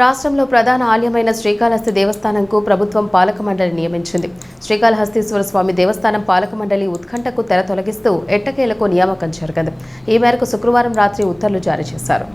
రాష్ట్రంలో ప్రధాన ఆలయమైన శ్రీకాళహస్తి దేవస్థానంకు ప్రభుత్వం పాలక మండలి నియమించింది. శ్రీకాళహస్తీశ్వర స్వామి దేవస్థానం పాలక మండలి ఉత్కంఠకు తెర తొలగిస్తూ ఎట్టకేలకు నియామకం జరిగింది. ఈ మేరకు శుక్రవారం రాత్రి ఉత్తర్వులు జారీ చేశారు.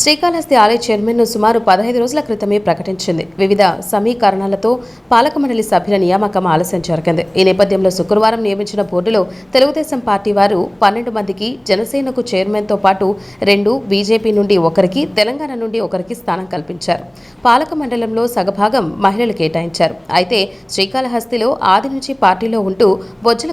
శ్రీకాళహస్తి ఆలయ చైర్మన్ను సుమారు పదహైదు రోజుల క్రితమే ప్రకటించింది. వివిధ సమీకరణాలతో పాలక మండలి సభ్యుల నియామకం ఆలస్యం జరిగింది. ఈ నేపథ్యంలో శుక్రవారం నియమించిన బోర్డులో తెలుగుదేశం పార్టీ వారు పన్నెండు మందికి జనసేనకు చైర్మన్తో పాటు రెండు బీజేపీ నుండి ఒకరికి తెలంగాణ నుండి ఒకరికి స్థానం కల్పించారు. పాలక మండలంలో సగభాగం మహిళలు కేటాయించారు. అయితే శ్రీకాళహస్తిలో ఆది నుంచి పార్టీలో ఉంటూ బొజ్జల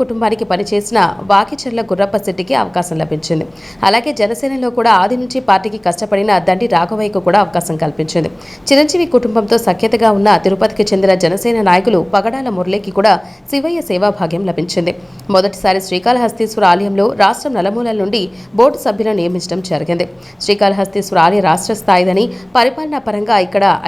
కుటుంబానికి పనిచేసిన వాకిచెర్ల గుర్రప్ప శెట్టికి అవకాశం లభించింది. అలాగే జనసేనలో కూడా ఆది నుంచి పార్టీకి కష్టపడి కష్టపడిన దండి రాఘవయ్యకు కూడా అవకాశం కల్పించింది. చిరంజీవి కుటుంబంతో సఖ్యతగా ఉన్న తిరుపతికి చెందిన జనసేన నాయకులు పగడాల మురళికి కూడా శివయ్య సేవాభాగ్యం లభించింది. మొదటిసారి శ్రీకాళహస్తీశ్వర ఆలయంలో రాష్ట్రం నలుమూలల నుండి బోర్డు సభ్యులను నియమించడం జరిగింది. శ్రీకాళహస్తీశ్వర ఆలయ రాష్ట్ర స్థాయిదని పరిపాలనా పరంగా ఇక్కడ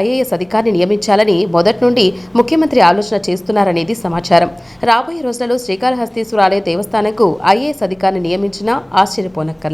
ఐఏఎస్ అధికారిని నియమించాలని మొదటి నుండి ముఖ్యమంత్రి ఆలోచన చేస్తున్నారనేది సమాచారం. రాబోయే రోజులలో శ్రీకాళహస్తీశ్వర ఆలయ దేవస్థానంకు ఐఏఎస్ అధికారిని నియమించినా ఆశ్చర్యపోనక్కర్లేదు.